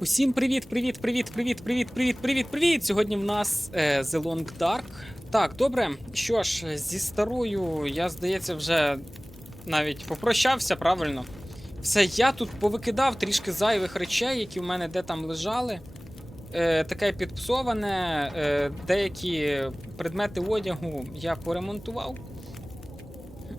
Усім привіт, привіт, привіт, привіт, привіт, привіт, привіт, привіт! Сьогодні в нас е, The Long Dark. Так, добре. Що ж, зі старою я, здається, вже навіть попрощався, правильно. Все, я тут повикидав трішки зайвих речей, які в мене де там лежали. Е, таке підпсоване, е, деякі предмети одягу я поремонтував.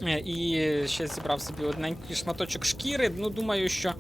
Е, і ще зібрав собі одненький шматочок шкіри. Ну, думаю, що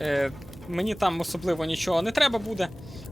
е, мені там особливо нічого не треба буде.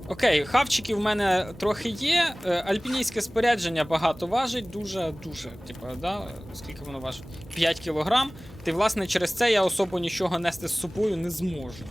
Окей, хавчиків в мене трохи є. Е, альпінійське спорядження багато важить, дуже-дуже. Типу, да? скільки воно важить? 5 кілограм. Ти, власне, через це я особо нічого нести з собою не зможу.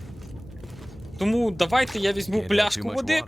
Тому давайте я візьму пляшку води,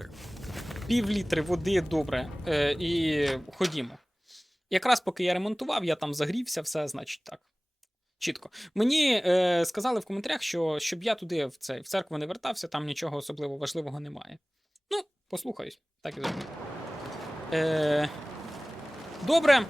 пів літри води, добре. Е, і ходімо. Якраз поки я ремонтував, я там загрівся, все, значить так. Чітко. Мені е, сказали в коментарях, що щоб я туди в, цей, в церкву не вертався, там нічого особливо важливого немає. Ну, послухаюсь, так і зроблю. Е, добре.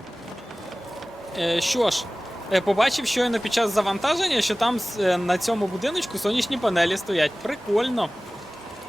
Е, що ж, е, побачив щойно під час завантаження, що там е, на цьому будиночку сонячні панелі стоять. Прикольно.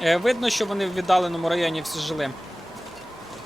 Е, видно, що вони в віддаленому районі всі жили.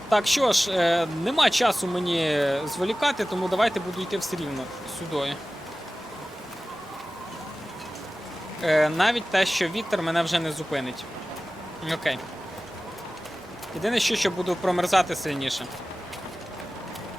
Так, що ж, е, нема часу мені зволікати, тому давайте буду йти все рівно сюди. Е, навіть те, що вітер мене вже не зупинить. Окей. Єдине, що, що буду промерзати сильніше.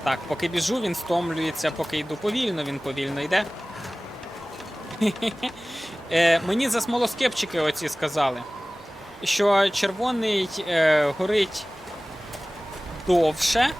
Так, поки біжу, він стомлюється, поки йду повільно, він повільно йде. е, мені за смолоскепчики оці сказали, що червоний е, горить довше,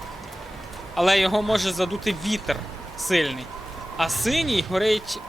але його може задути вітер сильний. А синій горить.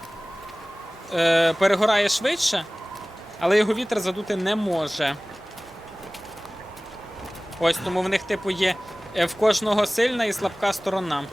Е, перегорає швидше, але його вітер задути не може. Ось тому в них, типу, є е, в кожного сильна і слабка сторона.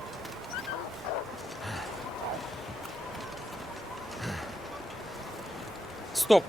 Стоп.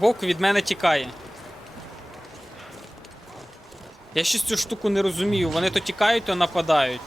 Вовк від мене тікає. Я щось цю штуку не розумію. Вони то тікають, то нападають.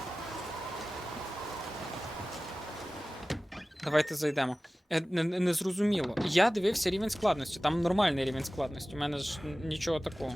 Давайте зайдемо. Е, Не, не, не зрозуміло. Я дивився рівень складності. Там нормальний рівень складності. У мене ж нічого такого.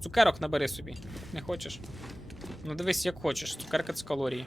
Цукерок набери собі. Не хочеш? Ну дивись, як хочеш. Цукерка це калорії.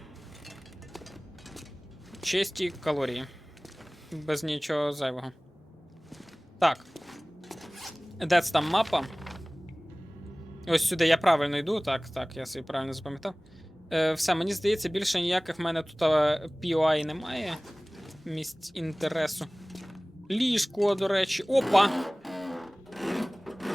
Чисті калорії. Без нічого зайвого. Так. Де це там мапа? Ось сюди я правильно йду. Так, так, я собі правильно запам'ятав. Е, все, мені здається, більше ніяких в мене тут POI немає. Місць інтересу. Ліжко, до речі. Опа!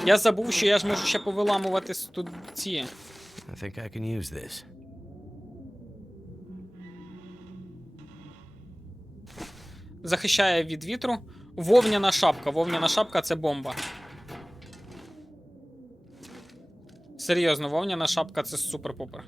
Я забув, що я ж можу ще повиламувати тут ці. I think I can use this. Захищає від вітру. Вовняна шапка. Вовняна шапка це бомба. Серйозно, вовняна шапка це супер-пупер.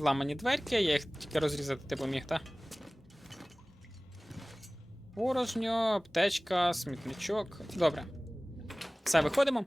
Зламані дверки, я їх тільки розрізати типу міг, та? Порожньо, аптечка, смітничок. Добре. Все, виходимо.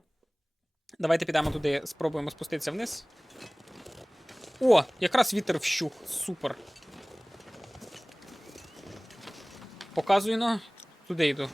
Давайте підемо туди, спробуємо спуститися вниз. О, якраз вітер вщух. Супер. Показую, ну, туди йду.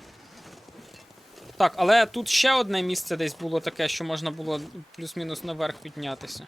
Так, але тут ще одне місце десь було таке, що можна було плюс-мінус наверх піднятися.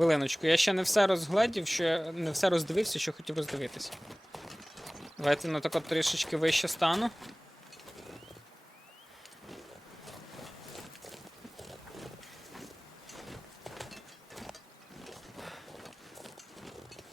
Хвилиночку, я ще не все розгледів, що я не все роздивився, що хотів роздивитися. Давайте на так от трішечки вище стану.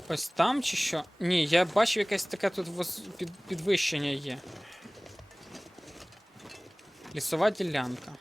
Ось там чи що? Ні, я бачив якесь таке тут підвищення є. Лісова ділянка.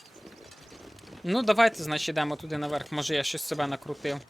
Ну, давайте, значить, йдемо туди наверх. Може я щось себе накрутив.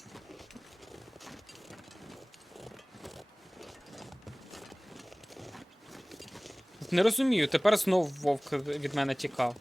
Не розумію, тепер знов вовк від мене тікав.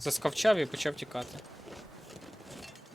Заскавчав і почав тікати.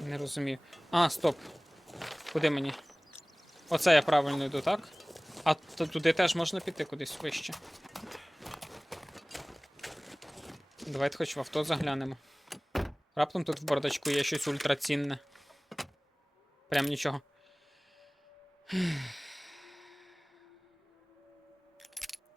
Не розумію. А, стоп. Куди мені? Оце я правильно йду, так? А туди теж можна піти кудись вище. Давайте хоч в авто заглянемо. Раптом тут в бардачку є щось ультрацінне. Прям нічого.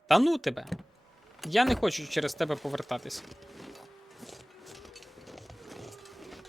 Та ну тебе. Я не хочу через тебе повертатись.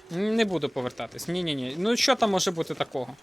Не буду повертатись. Ні-ні-ні. Ну що там може бути такого?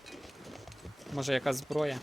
Може якась зброя?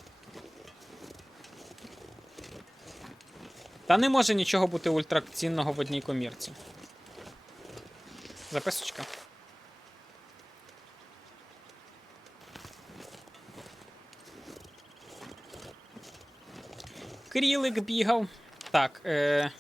Та не може нічого бути ультрацінного в одній комірці. Записочка. Крілик бігав. Так, е...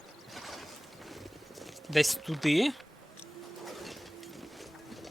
десь туди.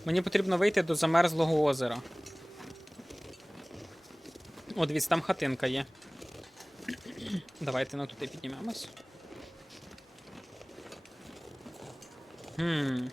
Мені потрібно вийти до замерзлого озера. О, дивіться, там хатинка є. Давайте на туди піднімемось. Хм.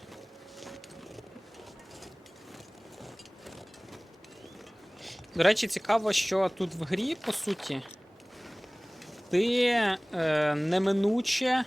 До речі, цікаво, що тут в грі, по суті, ти е, неминуче.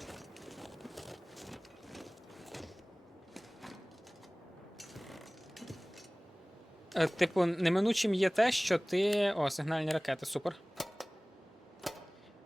Е, Типу, неминучим є те, що ти. О, сигнальні ракети, супер.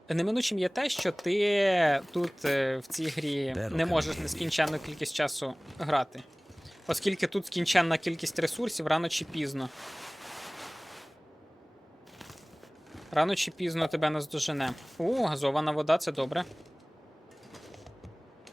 Неминучим є те, що ти тут е, в цій грі не можеш нескінченну кількість часу грати. Оскільки тут скінченна кількість ресурсів рано чи пізно. Рано чи пізно тебе наздожене. О, газована вода, це добре.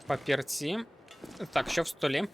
Папірці. Так, що в столі?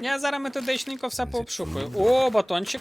Я зараз методичненько все пообшукую. О, батончик.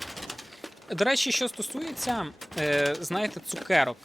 До речі, що стосується, е, знаєте, цукерок.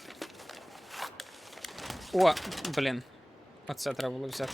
О, блін. Оце треба було взяти.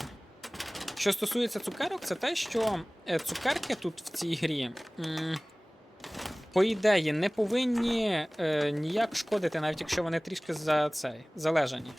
Що стосується цукерок, це те, що е, цукерки тут в цій грі. М по ідеї, не повинні е, ніяк шкодити, навіть якщо вони трішки за цей залежані.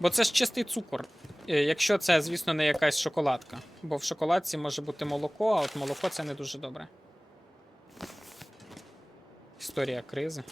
Bо це ж чистий цукор. Е, якщо це, звісно, не якась шоколадка. Бо в шоколадці може бути молоко, а от молоко це не дуже добре. Історія кризи.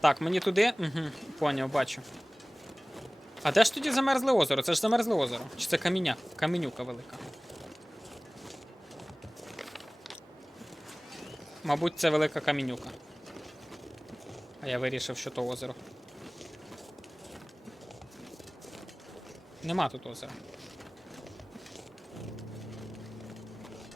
Так, мені туди. Угу, поняв, бачу. А де ж тоді замерзле озеро? Це ж замерзле озеро. Чи це каміня? Каменюка велика. Мабуть, це велика камінюка. А я вирішив, що то озеро. Нема тут озера.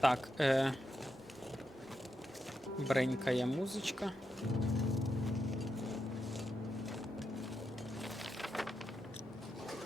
Так, е... бренькає музичка.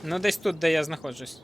Ну, десь тут, де я знаходжусь.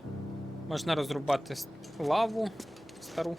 Можна розрубати лаву стару.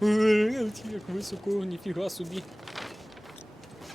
Як високо, ніфіга собі.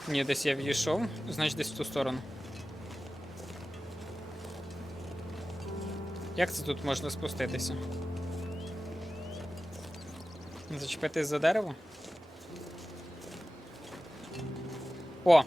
Ні, десь я в'їшов, значить десь в ту сторону. Як це тут можна спуститися? Зачепитись за дерево? О!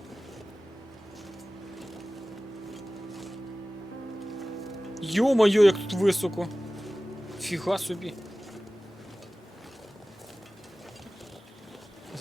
Йо-моє, як тут високо! Фіга собі.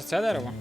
Це дерево?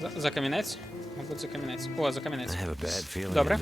За, за камінець? Мабуть, за камінець. О, за камінець. Добре.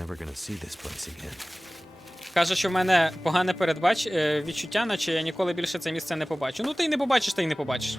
Каже, що в мене погане передбач е, відчуття, наче я ніколи більше це місце не побачу. Ну ти й не побачиш, ти й не побачиш.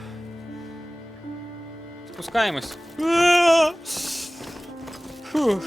Спускаємось. Фух.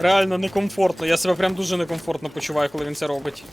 Реально некомфортно. Я себе прям дуже некомфортно почуваю, коли він це робить.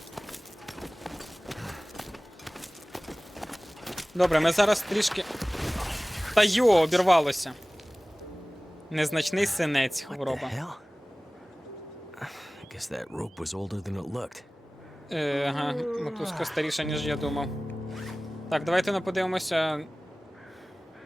Добре, ми зараз трішки. Та йо, обірвалося. Незначний синець, хвороба. Е, ага, мотузка старіша, ніж я думав. Так, давайте ну, подивимося.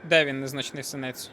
Де він незначний синець?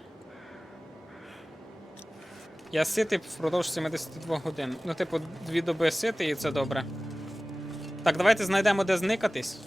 Я ситий впродовж 72 годин. Ну, типу, дві доби ситий, і це добре. Так, давайте знайдемо, де зникатись.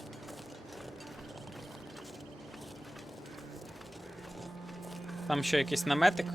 Там що, якийсь наметик?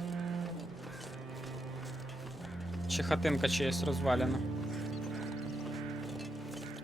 Чи хатинка чиясь розвалена?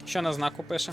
Що на знаку пише?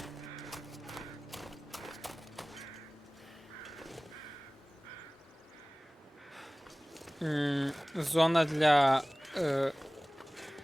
Зона для е,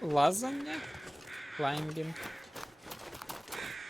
лазання. Клаймбінг.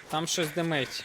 там щось димить.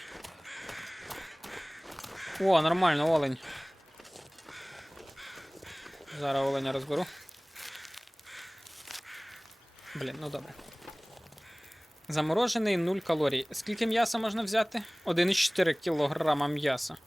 О, нормально, олень. Зараз оленя розберу. Блін, ну добре. Заморожений 0 калорій. Скільки м'яса можна взяти? 1,4 кг м'яса.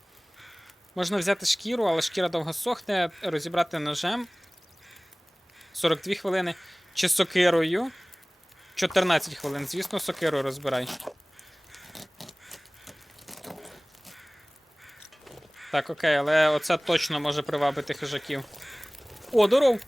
Можна взяти шкіру, але шкіра довго сохне, розібрати ножем. 42 хвилини. Чи сокирою. 14 хвилин. Звісно, сокирою розбирай. Так, окей, але оце точно може привабити хижаків. О, здоров!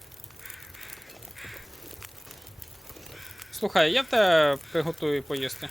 Слухай, я в тебе приготую поїсти.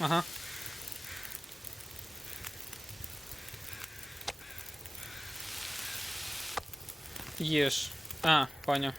Ага. Їж. А, поняв.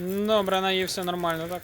Добре, наївся нормально, так?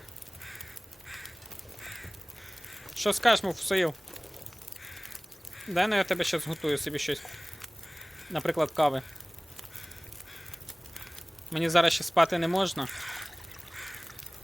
Що скажеш, Муфсаїл? Дай ну я тебе щас готую собі щось. Наприклад, кави. Мені зараз ще спати не можна.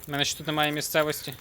У мене ще тут немає місцевості.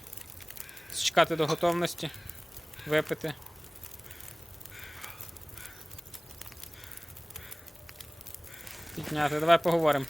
Чекати до готовності. Випити. Підняти. Давай поговоримо.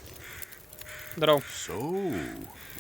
Здоров.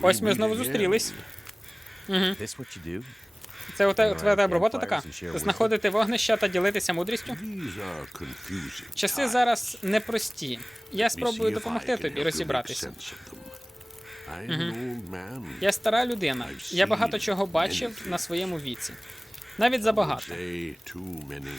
Ось ми знову зустрілись. Угу. Це у те- твоя робота така? Знаходити вогнища та ділитися мудрістю? Часи зараз непрості. Я спробую допомогти тобі розібратися. man. Я стара людина. Я багато чого бачив на своєму віці. Навіть забагато.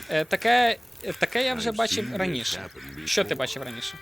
Е, Таке, е, таке я вже бачив раніше. Що ти бачив раніше?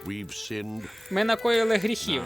Ми накоїли гріхів.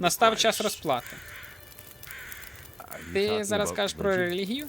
Настав час розплати. Ти зараз кажеш про релігію?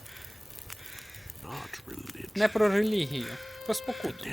Не про релігію, про спокуту.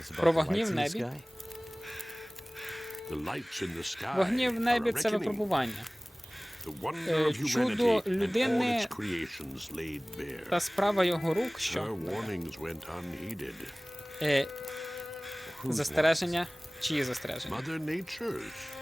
About Про вогні в небі. Вогні в небі це випробування. The wonder Е, of чудо humanity and людини its creations laid bare. Та справа його рук, що е, застереження, чиї застереження?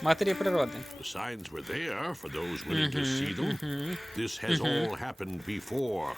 Матері природи. The signs were there for those willing to see them. This has all happened before.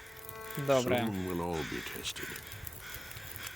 Добре. Soon we'll all be tested.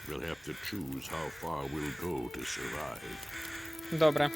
We'll have to choose how far we'll go to survive. Добре.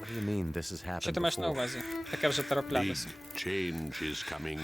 What do you mean this has happened Що ти маєш на увазі? Таке вже траплялося. change is coming.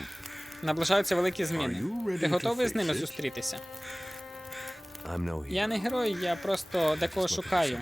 Наближаються великі зміни. Ти готовий з ними зустрітися? I'm no hero. Я не герой, я просто декого шукаю,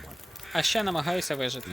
а ще намагаюся вижити.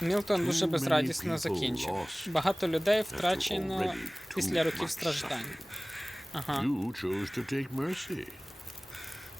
Мілтон дуже безрадісно закінчив. Багато людей втрачено після років страждань. Ага.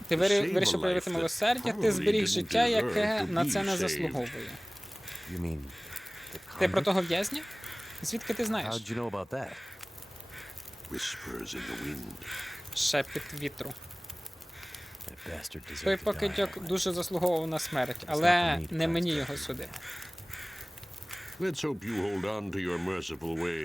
Ти вирішив проявити милосердя, ти зберіг життя, яке to на це не заслуговує. Ти про того в'язня? Звідки ти знаєш? Шепіт вітру. Той покидьок дуже заслуговував на смерть, але не мені його судити.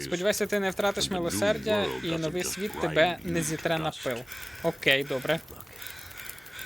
Сподіваюся, ти не втратиш милосердя і новий світ тебе не зітре на пил. Окей, добре.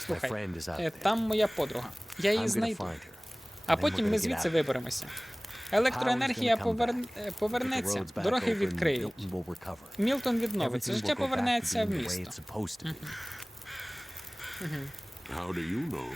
Слухай, е, там моя подруга. Я її знайду. А потім ми звідси виберемося. Електроенергія Power's gonna come повер... back. е, If the повернеться, дороги відкриють. Мілтон відновиться, життя повернеться в місто. it's supposed to be. How do you know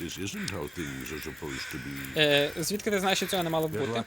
this isn't how things are supposed to be? Е, звідки ти знаєш, що цього не мало б бути?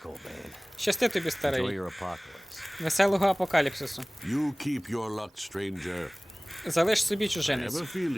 Щасти тобі, старий. Веселого апокаліпсису. You keep your luck, stranger. Залиш собі чужинець.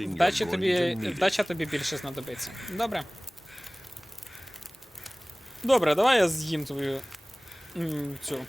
Вдача тобі, вдача тобі більше знадобиться. Добре. Добре, давай я з'їм твою цю.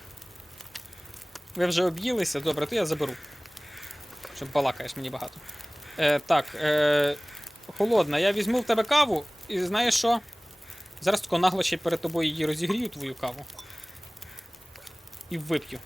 Ви вже об'їлися, добре, то я заберу. Щоб балакаєш мені багато. Е, так, е, холодна, я візьму в тебе каву, і знаєш що? Зараз тако нагло ще перед тобою її розігрію твою каву. І вип'ю.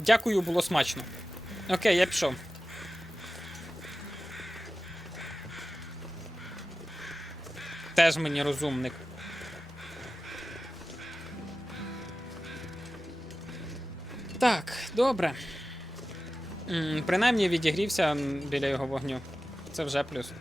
Дякую, було смачно. Окей, я пішов. Теж мені розумник. Так, добре. М -м, принаймні відігрівся біля його вогню. Це вже плюс.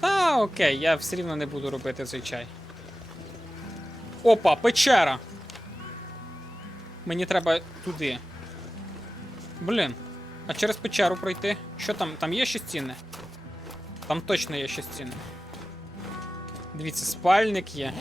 А, окей, я все рівно не буду робити цей чай. Опа, печера! Мені треба туди. Блін. А через печеру пройти? Що там? Там є щось цінне? Там точно є щось цінне. Дивіться, спальник є.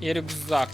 І рюкзак.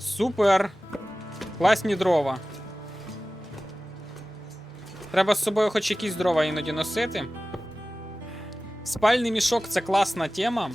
Супер! Класні дрова. Треба з собою хоч якісь дрова іноді носити. Спальний мішок це класна тема.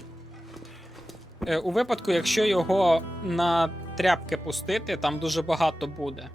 Е, у випадку, якщо його на тряпки пустити, там дуже багато буде.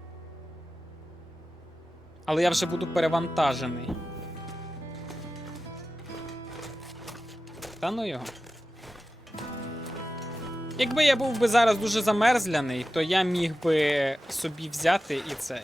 Але я вже буду перевантажений. Та ну його. Якби я був би зараз дуже замерзляний, то я міг би собі взяти і цей.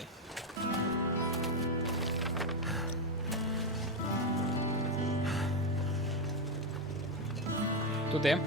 Туди.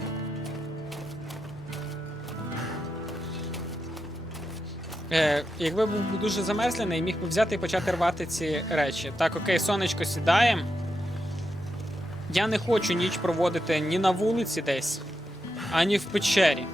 Е, якби був дуже замерзляний, міг би взяти і почати рвати ці речі. Так, окей, сонечко сідає. Я не хочу ніч проводити ні на вулиці десь, ані в печері.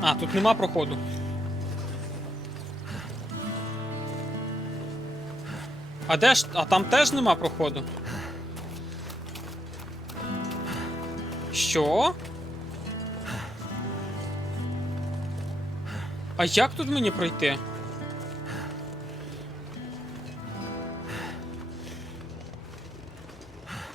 А, тут нема проходу. А де ж. А там теж нема проходу. Що? А як тут мені пройти?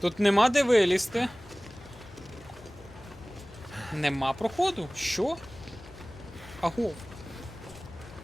Тут нема де вилізти. Нема проходу. Що? Аго.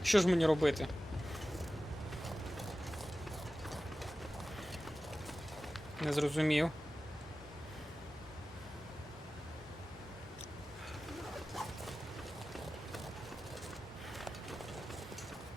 Що ж мені робити? Не зрозумів.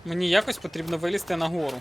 Мені якось потрібно вилізти нагору.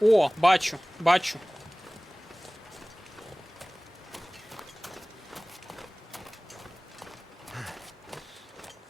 О, бачу, бачу.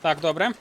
Так, добре.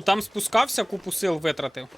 Там спускався, купу сил витратив.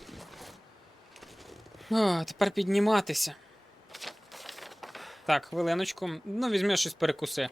А, тепер підніматися. Так, хвилиночку. Ну, візьми щось перекуси.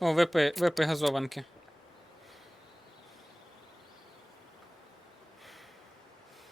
О, випи, випи газованки.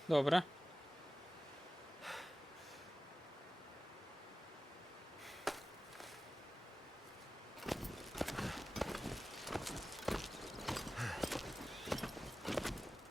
Добре.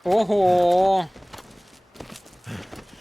Ого.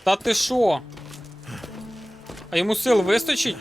Та ти що? А йому сил вистачить?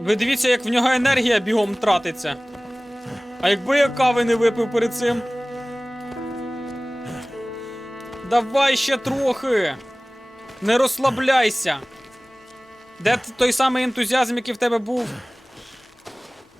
Ви дивіться, як в нього енергія бігом тратиться. А якби я кави не випив перед цим? Давай ще трохи. Не розслабляйся. Де той самий ентузіазм, який в тебе був?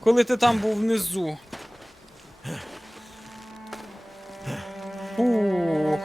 Коли ти там був внизу. Ух.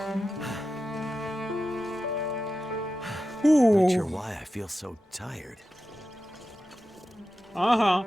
Not Ух. why I feel so tired. Ага.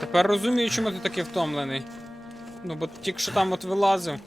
Тепер розумію, чому ти такий втомлений. Ну, бо тільки що там от вилазив.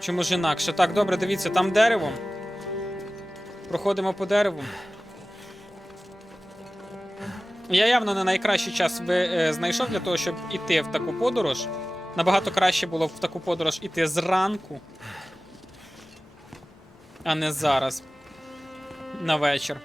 Чому ж інакше? Так, добре, дивіться, там дерево. Проходимо по дереву. Я явно не найкращий час ви, е, знайшов для того, щоб іти в таку подорож. Набагато краще було в таку подорож іти зранку, а не зараз. На вечір.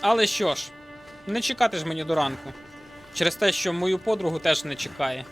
Але що ж, не чекати ж мені до ранку. Через те, що мою подругу теж не чекає.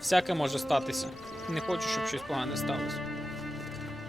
Всяке може статися. Не хочу, щоб щось погане сталося.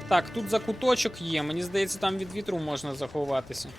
Так, тут закуточок є. Мені здається, там від вітру можна заховатися.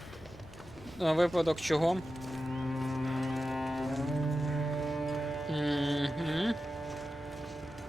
На випадок чого.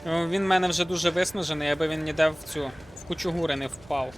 Він в мене вже дуже виснажений, аби він ніде в цю в кучугури не впав.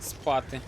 Спати.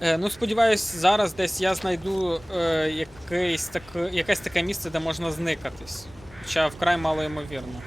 Е, ну, сподіваюсь, зараз десь я знайду е, якесь таке, якесь таке місце, де можна зникатись. Хоча вкрай мало ймовірно.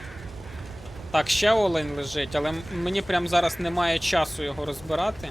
Так, ще олень лежить, але мені прямо зараз немає часу його розбирати.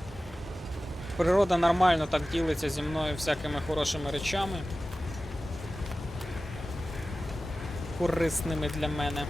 Природа нормально так ділиться зі мною всякими хорошими речами. Корисними для мене.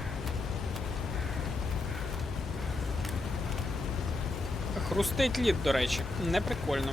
Хрустить лід, до речі. Не прикольно.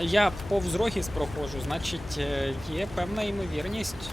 Я повз Рогіс проходжу, значить е, є певна ймовірність.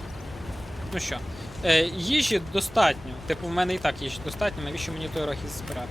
Ну що, е, їжі достатньо. Типу, в мене і так їжі достатньо, навіщо мені той Рогіс збирати?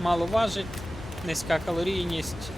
Мало важить, низька калорійність.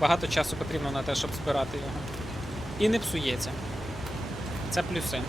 Багато часу потрібно на те, щоб збирати його. І не псується. Це плюси.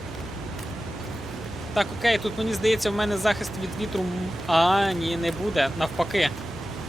Так, окей, тут мені здається, в мене захист від вітру. А, ні, не буде. Навпаки.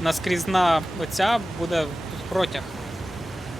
Наскрізна оця буде тут протяг.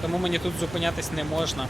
Тому мені тут зупинятись не можна.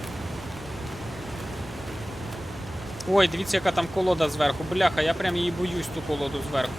Ой, дивіться, яка там колода зверху. Бляха, я прям її боюсь, ту колоду зверху.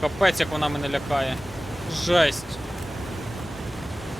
Капець, як вона мене лякає. Жесть.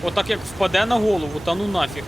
Отак як впаде на голову, та ну нафіг.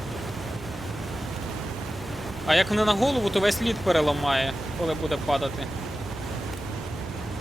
А як не на голову, то весь лід переламає, коли буде падати.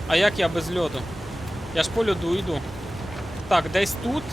А як я без льоду? Я ж по льоду йду. Так, десь тут.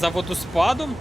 За водоспадом.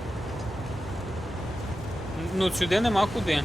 Ну, сюди нема куди.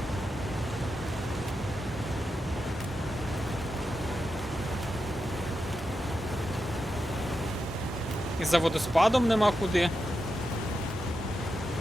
І за водоспадом нема куди.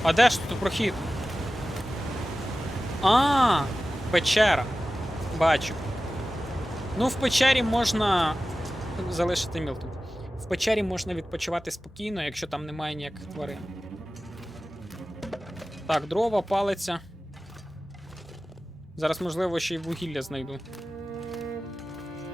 А де ж тут прохід? А, печера. Бачу. Ну, в печері можна. Залишити Мілтон. В печері можна відпочивати спокійно, якщо там немає ніяких тварин. Так, дрова, палиця. Зараз, можливо, ще й вугілля знайду.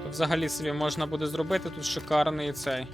То взагалі собі можна буде зробити тут шикарний цей.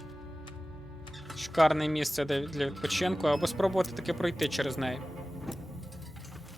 Шикарне місце для для відпочинку, або спробувати таки пройти через неї.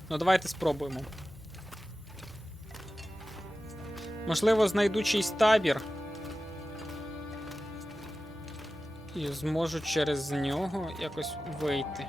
Ну, давайте спробуємо. Можливо, знайду чийсь табір. І зможу через нього якось вийти.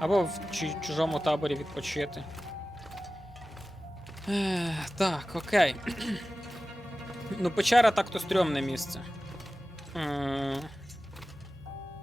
Або в чужому таборі відпочити. Ех, так, окей. ну, печера так-то стрьомне місце.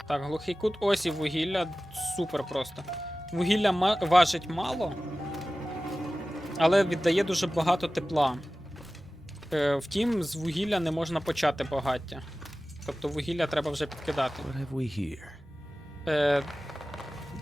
Так, глухий кут, ось і вугілля. Супер просто. Вугілля важить мало, але віддає дуже багато тепла. Е, втім, з вугілля не можна почати багаття. Тобто вугілля треба вже підкидати. What have we here? Е,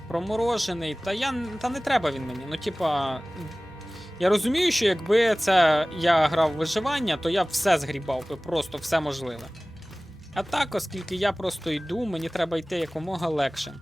проморожений. Та я та не треба він мені. Ну, типа. Я розумію, що якби це я грав в виживання, то я б все згрібав би, просто все можливе. А так, оскільки я просто йду, мені треба йти якомога легше.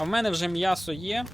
А в мене вже м'ясо є,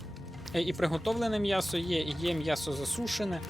е, і приготовлене м'ясо є, і є м'ясо засушене.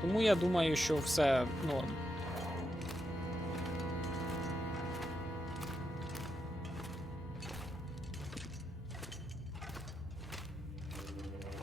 Тому я думаю, що все норм.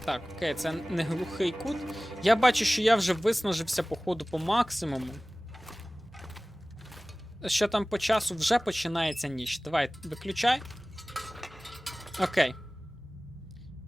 Так, окей, це не глухий кут. Я бачу, що я вже виснажився по ходу по максимуму. Що там по часу вже починається ніч. Давай, виключай. Окей.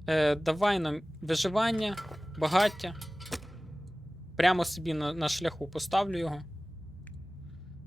Е, давай нам виживання, багаття. Прямо собі на, на шляху поставлю його.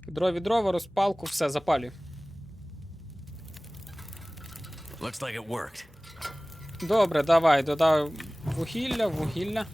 Відро відрова, розпалку, все, запалюю. Looks like it worked. Добре, давай, додав вугілля, вугілля.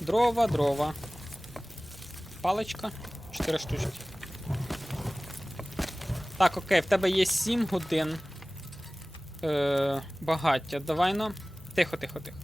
Дрова, дрова. Паличка. Чотири штучки. Так, окей, в тебе є 7 годин. Е, багаття. Давай ну. Тихо, тихо, тихо.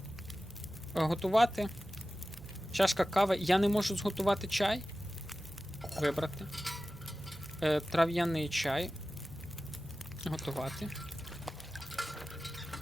Готувати. Чашка кави. Я не можу зготувати чай. Вибрати. Е, трав'яний чай. Готувати.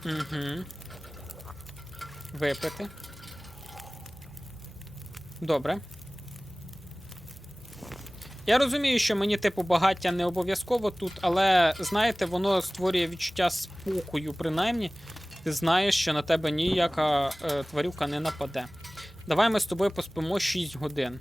Угу. Випити. Добре. Я розумію, що мені, типу, багаття не обов'язково тут, але, знаєте, воно створює відчуття спокою, принаймні. Ти знаєш, що на тебе ніяка е, тварюка не нападе. Давай ми з тобою поспимо 6 годин.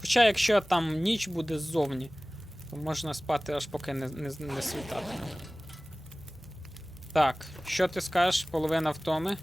Хоча, якщо там ніч буде ззовні, то можна спати аж поки не, не, не світатиме. Так, що ти скажеш? Половина втоми.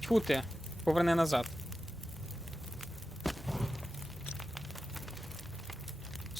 Тьфу ти, поверни назад.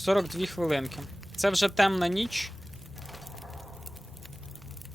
Сорок дві хвилинки. Це вже темна ніч.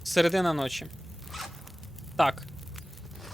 Середина ночі. Так.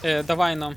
Е, давай нам.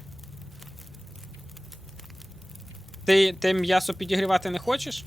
Ти, ти м'ясо підігрівати не хочеш?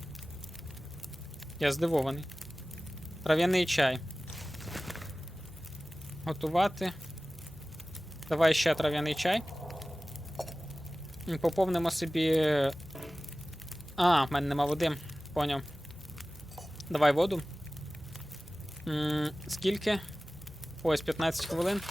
Я здивований. Трав'яний чай. Готувати. Давай ще трав'яний чай. Поповнимо собі. А, в мене нема води. Поняв. Давай воду. М, Скільки? Ось 15 хвилин.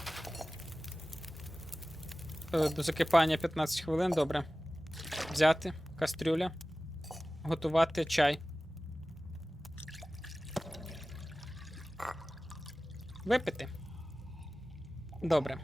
Е, До закипання 15 хвилин, добре. Взяти кастрюля. Готувати чай. Випити. Добре.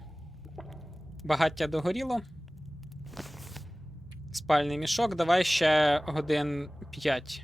Багаття догоріло. Спальний мішок. Давай ще годин 5.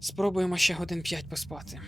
Спробуємо ще годин 5 поспати.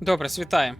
Добре, світає.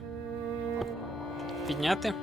Підняти.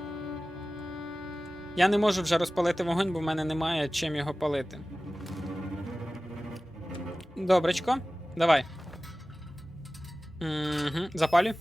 Я не можу вже розпалити вогонь, бо в мене немає чим його палити. Добречко. Давай. Угу. Запалю.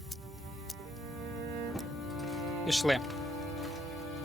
Пішли.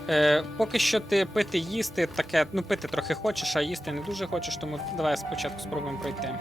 Е, поки що ти пити їсти таке. Ну, пити трохи хочеш, а їсти не дуже хочеш, тому давай спочатку спробуємо пройти.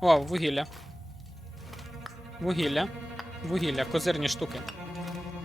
О, вугілля. Вугілля. Вугілля, козирні штуки.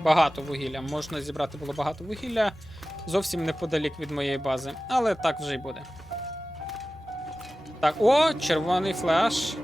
Багато вугілля. Можна зібрати було багато вугілля. Зовсім неподалік від моєї бази. Але так вже й буде. Так, о, червоний флеш.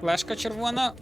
Флешка червона.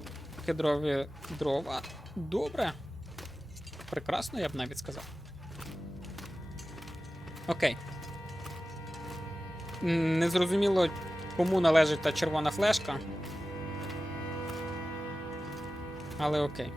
Кедрові дрова. Добре. Прекрасно, я б навіть сказав. Окей. Незрозуміло, кому належить та червона флешка. Але окей.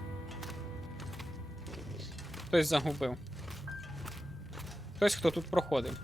Хтось загубив. Хтось, хто тут проходив.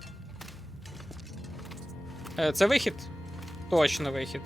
Е, Це вихід? Точно вихід.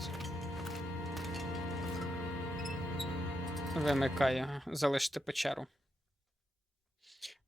Вимикає. Залишити печеру.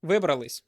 Вибрались.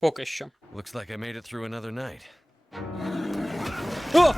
Поки що. Looks like I made it through another night. О!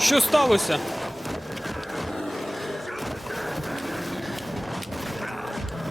Що сталося?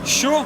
Що?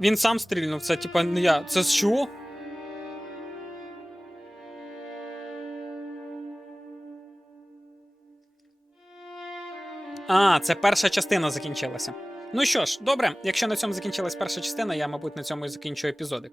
Він сам стрільнув, це типа не я. Це що? А, це перша частина закінчилася. Ну що ж, добре, якщо на цьому закінчилась перша частина, я, мабуть, на цьому і закінчу епізодик.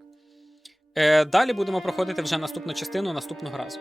Е, далі будемо проходити вже наступну частину наступного разу.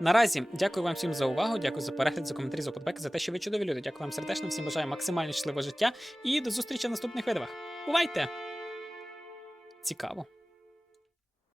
Наразі дякую вам всім за увагу, дякую за перегляд, за коментарі, за подбеки, за те, що ви чудові люди. Дякую вам сердечно, всім бажаю максимально щасливого життя і до зустрічі в наступних відео. Бувайте! Цікаво.